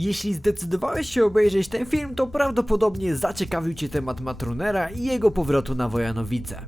Jeśli zdecydowałeś się obejrzeć ten film, to prawdopodobnie zaciekawił Cię temat Matrunera i jego powrotu na Wojanowice.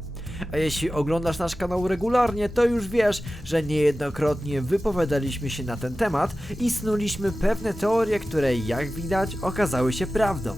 A jeśli oglądasz nasz kanał regularnie, to już wiesz, że niejednokrotnie wypowiadaliśmy się na ten temat i snuliśmy pewne teorie, które jak widać okazały się prawdą.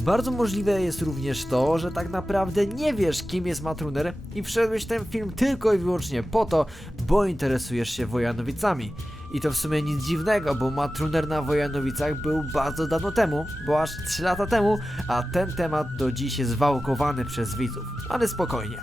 Bardzo możliwe jest również to, że tak naprawdę nie wiesz kim jest Matruner i wszedłeś ten film tylko i wyłącznie po to, bo interesujesz się Wojanowicami. I to w sumie nic dziwnego, bo Matruner na Wojanowicach był bardzo dawno temu, bo aż 3 lata temu, a ten temat do dziś jest wałkowany przez widzów. Ale spokojnie.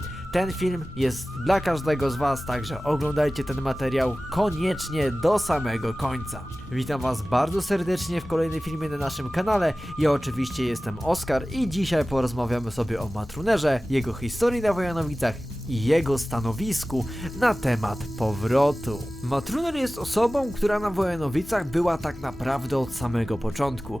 Ten film jest dla każdego z Was, także oglądajcie ten materiał koniecznie do samego końca. Witam Was bardzo serdecznie w kolejnym filmie na naszym kanale. Ja oczywiście jestem Oskar i dzisiaj porozmawiamy sobie o Matrunerze, jego historii na Wojanowicach i jego stanowisku na temat powrotu. Matruner jest osobą, która na Wojanowicach była tak naprawdę od samego początku,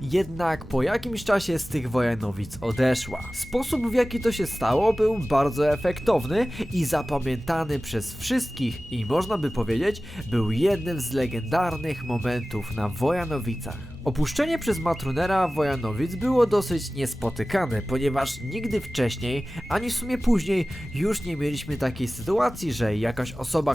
jednak po jakimś czasie z tych Wojanowic odeszła. Sposób w jaki to się stało był bardzo efektowny i zapamiętany przez wszystkich i można by powiedzieć był jednym z legendarnych momentów na Wojanowicach. Opuszczenie przez Matrunera Wojanowic było dosyć niespotykane, ponieważ nigdy wcześniej, ani w sumie później, już nie mieliśmy takiej sytuacji, że jakaś osoba,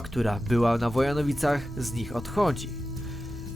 która była na Wojanowicach, z nich odchodzi.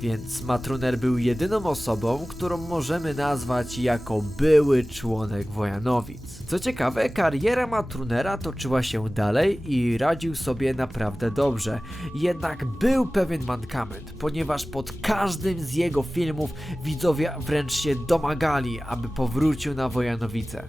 Więc Matruner był jedyną osobą, którą możemy nazwać jako były członek Wojanowic. Co ciekawe, kariera Matrunera toczyła się dalej i radził sobie naprawdę dobrze. Jednak był pewien mankament, ponieważ pod każdym z jego filmów widzowie wręcz się domagali, aby powrócił na Wojanowice.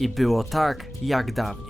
I było tak jak dawniej.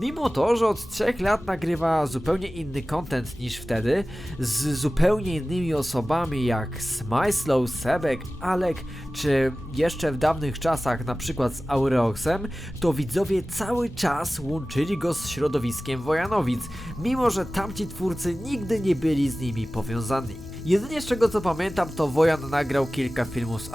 Mimo to, że od trzech lat nagrywa zupełnie inny content niż wtedy, z zupełnie innymi osobami jak Smyslow, Sebek, Alek, czy jeszcze w dawnych czasach na przykład z Aureoxem, to widzowie cały czas łączyli go z środowiskiem Wojanowic, mimo że tamci twórcy nigdy nie byli z nimi powiązani. Jedynie z czego co pamiętam to Wojan nagrał kilka filmów z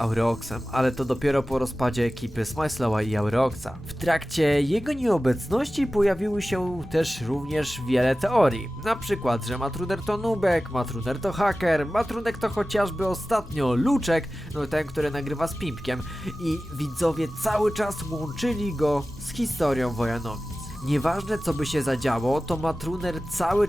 Aureoxem, ale to dopiero po rozpadzie ekipy Smyslowa i Aureoxa. W trakcie jego nieobecności pojawiły się też również wiele teorii. Na przykład, że Matruner to nubek, Matruner to haker, Matrunek to chociażby ostatnio Luczek, no ten, który nagrywa z Pimpkiem i widzowie cały czas łączyli go z historią Wojanowic. Nieważne co by się zadziało, to Matruner cały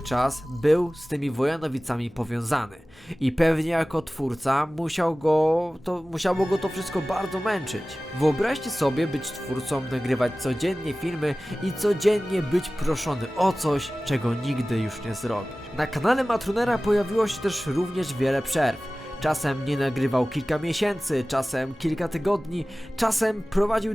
czas był z tymi Wojanowicami powiązany. I pewnie jako twórca musiał go, to, musiało go to wszystko bardzo męczyć. Wyobraźcie sobie być twórcą, nagrywać codziennie filmy i codziennie być proszony o coś, czego nigdy już nie zrobisz. Na kanale Matrunera pojawiło się też również wiele przerw. Czasem nie nagrywał kilka miesięcy, czasem kilka tygodni, czasem prowadził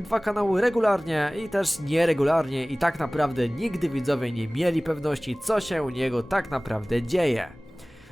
dwa kanały regularnie i też nieregularnie i tak naprawdę nigdy widzowie nie mieli pewności co się u niego tak naprawdę dzieje.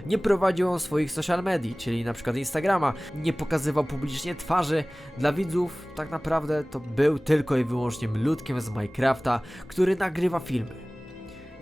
Nie prowadził on swoich social medii, czyli na przykład Instagrama, nie pokazywał publicznie twarzy. Dla widzów tak naprawdę to był tylko i wyłącznie ludkiem z Minecrafta, który nagrywa filmy.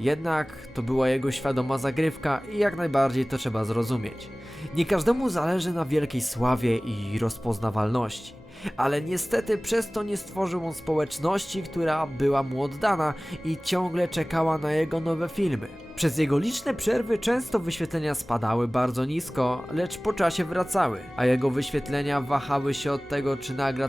Jednak to była jego świadoma zagrywka i jak najbardziej to trzeba zrozumieć. Nie każdemu zależy na wielkiej sławie i rozpoznawalności. Ale niestety przez to nie stworzył on społeczności, która była mu oddana i ciągle czekała na jego nowe filmy. Przez jego liczne przerwy często wyświetlenia spadały bardzo nisko, lecz po czasie wracały, a jego wyświetlenia wahały się od tego, czy nagra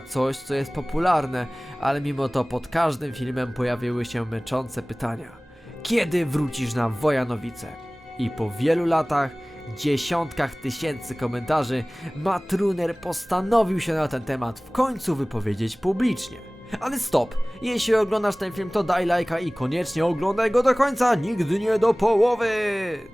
coś, co jest popularne, ale mimo to pod każdym filmem pojawiły się męczące pytania. Kiedy wrócisz na Wojanowice? I po wielu latach, dziesiątkach tysięcy komentarzy, Matruner postanowił się na ten temat w końcu wypowiedzieć publicznie. Ale stop! Jeśli oglądasz ten film, to daj lajka i koniecznie oglądaj go do końca, nigdy nie do połowy!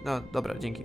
No, dobra, dzięki.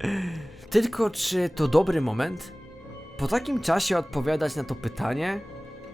Tylko czy to dobry moment? Po takim czasie odpowiadać na to pytanie?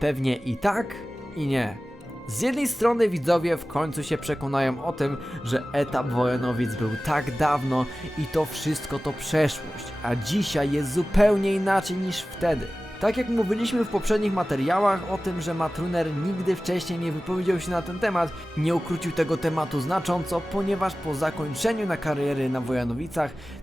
Pewnie i tak, i nie. Z jednej strony widzowie w końcu się przekonają o tym, że etap Wojanowic był tak dawno i to wszystko to przeszłość, a dzisiaj jest zupełnie inaczej niż wtedy. Tak jak mówiliśmy w poprzednich materiałach o tym, że Matruner nigdy wcześniej nie wypowiedział się na ten temat, nie ukrócił tego tematu znacząco, ponieważ po zakończeniu na kariery na Wojanowicach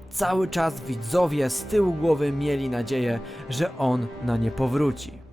cały czas widzowie z tyłu głowy mieli nadzieję, że on na nie powróci.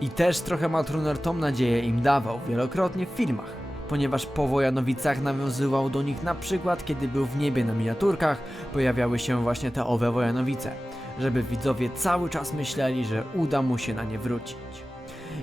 I też trochę Matruner tą nadzieję im dawał wielokrotnie w filmach, ponieważ po Wojanowicach nawiązywał do nich na przykład kiedy był w niebie na miniaturkach, pojawiały się właśnie te owe Wojanowice. żeby widzowie cały czas myśleli, że uda mu się na nie wrócić.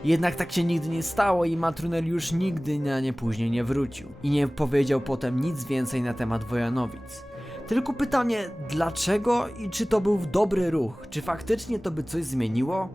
Jednak tak się nigdy nie stało i Matruner już nigdy na nie później nie wrócił i nie powiedział potem nic więcej na temat Wojanowic. Tylko pytanie, dlaczego i czy to był dobry ruch? Czy faktycznie to by coś zmieniło?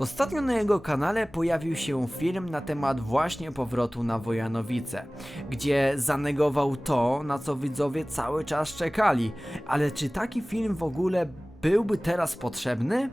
Ostatnio na jego kanale pojawił się film na temat właśnie powrotu na Wojanowice, gdzie zanegował to, na co widzowie cały czas czekali. Ale czy taki film w ogóle byłby teraz potrzebny?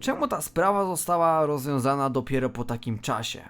Czemu ta sprawa została rozwiązana dopiero po takim czasie?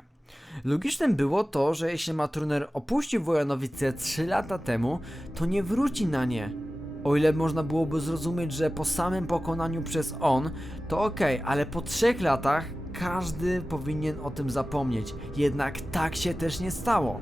Logicznym było to, że jeśli Matruner opuścił Wojanowice 3 lata temu, to nie wróci na nie. O ile można byłoby zrozumieć, że po samym pokonaniu przez on, to okej, ale po 3 latach każdy powinien o tym zapomnieć. Jednak tak się też nie stało.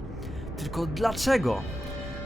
Tylko dlaczego?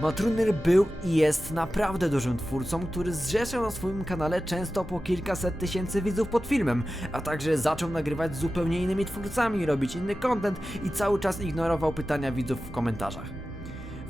Matruner był i jest naprawdę dużym twórcą, który zrzeszał na swoim kanale często po kilkaset tysięcy widzów pod filmem, a także zaczął nagrywać z zupełnie innymi twórcami, robić inny content i cały czas ignorował pytania widzów w komentarzach.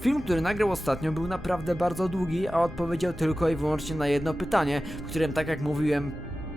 Film, który nagrał ostatnio był naprawdę bardzo długi, a odpowiedział tylko i wyłącznie na jedno pytanie, w którym tak jak mówiłem,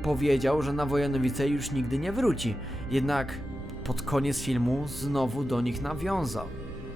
powiedział, że na Wojanowice już nigdy nie wróci. Jednak pod koniec filmu znowu do nich nawiązał.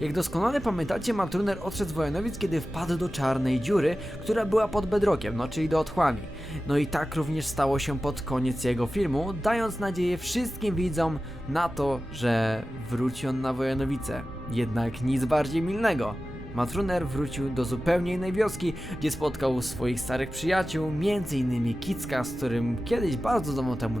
Jak doskonale pamiętacie, Matruner odszedł z Wojanowic, kiedy wpadł do czarnej dziury, która była pod bedrokiem, no czyli do otchłani. No i tak również stało się pod koniec jego filmu, dając nadzieję wszystkim widzom na to, że wróci on na Wojanowice. Jednak nic bardziej milnego. Matruner wrócił do zupełnie innej wioski, gdzie spotkał swoich starych przyjaciół, m.in. Kicka, z którym kiedyś bardzo dawno temu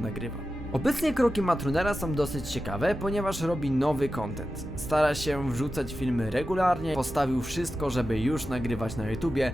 nagrywał. Obecnie kroki Matrunera są dosyć ciekawe, ponieważ robi nowy content. Stara się wrzucać filmy regularnie, postawił wszystko, żeby już nagrywać na YouTubie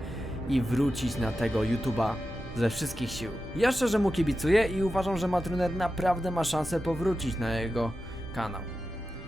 i wrócić na tego YouTuba ze wszystkich sił. Ja szczerze mu kibicuję i uważam, że Matruner naprawdę ma szansę powrócić na jego kanał.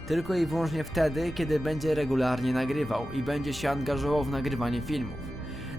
Tylko i wyłącznie wtedy, kiedy będzie regularnie nagrywał i będzie się angażował w nagrywanie filmów.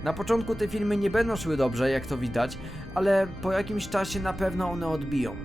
Na początku te filmy nie będą szły dobrze, jak to widać, ale po jakimś czasie na pewno one odbiją.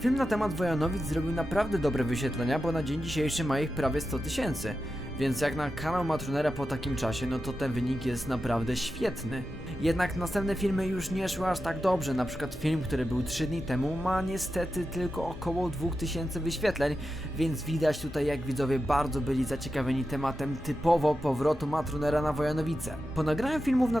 Film na temat Wojanowic zrobił naprawdę dobre wyświetlenia, bo na dzień dzisiejszy ma ich prawie 100 tysięcy. Więc jak na kanał Matrunera po takim czasie, no to ten wynik jest naprawdę świetny. Jednak następne filmy już nie szły aż tak dobrze. Na przykład film, który był 3 dni temu, ma niestety tylko około 2000 wyświetleń, więc widać tutaj jak widzowie bardzo byli zaciekawieni tematem typowo powrotu Matrunera na Wojanowice. Po nagraniu filmów na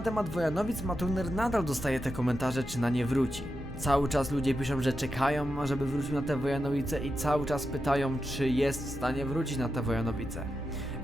temat Wojanowic, Matruner nadal dostaje te komentarze, czy na nie wróci. Cały czas ludzie piszą, że czekają, żeby wrócił na te Wojanowice i cały czas pytają, czy jest w stanie wrócić na te Wojanowice.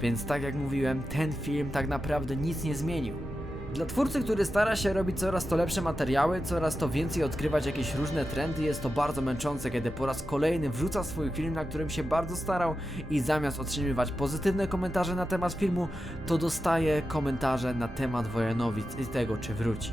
Więc tak jak mówiłem, ten film tak naprawdę nic nie zmienił. Dla twórcy, który stara się robić coraz to lepsze materiały, coraz to więcej odkrywać jakieś różne trendy, jest to bardzo męczące, kiedy po raz kolejny wrzuca swój film, na którym się bardzo starał i zamiast otrzymywać pozytywne komentarze na temat filmu, to dostaje komentarze na temat Wojanowic i tego, czy wróci.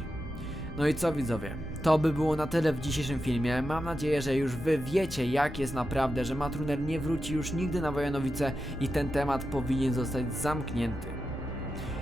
No i co widzowie? To by było na tyle w dzisiejszym filmie. Mam nadzieję, że już wy wiecie jak jest naprawdę, że Matruner nie wróci już nigdy na Wojanowice i ten temat powinien zostać zamknięty.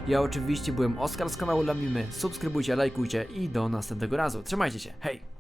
Ja oczywiście byłem Oskar z kanału Lamimy. Subskrybujcie, lajkujcie i do następnego razu. Trzymajcie się, hej!